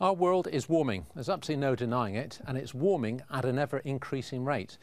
Our world is warming. There's absolutely no denying it, and it's warming at an ever increasing rate.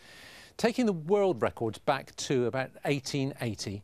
Taking the world records back to about 1880,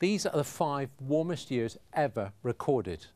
these are the five warmest years ever recorded.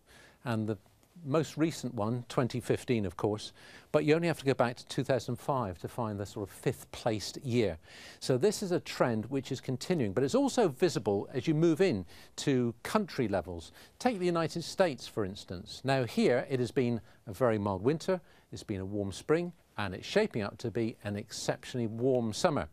And the most recent one, 2015, of course, but you only have to go back to 2005 to find the sort of fifth placed year. So this is a trend which is continuing, but it's also visible as you move in to country levels. Take the United States, for instance. Now here it has been a very mild winter, it's been a warm spring, and it's shaping up to be an exceptionally warm summer.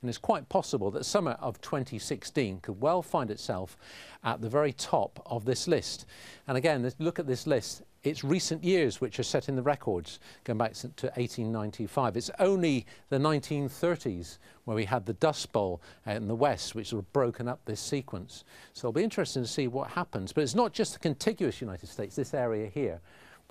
And it's quite possible that summer of 2016 could well find itself at the very top of this list. And again, look at this list. It's recent years which are setting the records, going back to 1895. It's only the 1930s where we had the Dust Bowl in the west, which sort of broken up this sequence. So it'll be interesting to see what happens. But it's not just the contiguous United States, this area here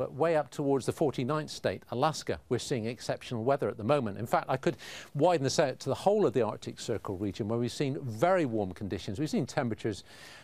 but way up towards the 49th state, Alaska, we're seeing exceptional weather at the moment. In fact, I could widen this out to the whole of the Arctic Circle region where we've seen very warm conditions. We've seen temperatures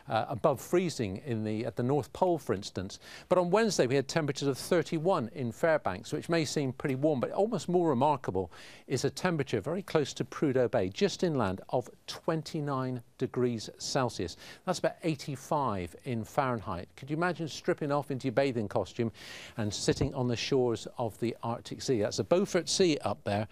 uh, above freezing in the, at the North Pole, for instance. But on Wednesday, we had temperatures of 31 in Fairbanks, which may seem pretty warm, but almost more remarkable is a temperature very close to Prudhoe Bay, just inland, of 29 degrees Celsius. That's about 85 in Fahrenheit. Could you imagine stripping off into your bathing costume and sitting on the shores of the Arctic Sea? That's the Beaufort Sea up there,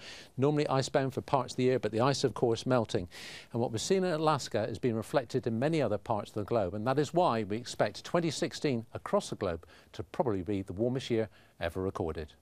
normally icebound for parts of the year, but the ice, of course, melting. And what we're seeing in Alaska is being reflected in many other parts of the globe. And that is why we expect 2016 across the globe to probably be the warmest year ever recorded.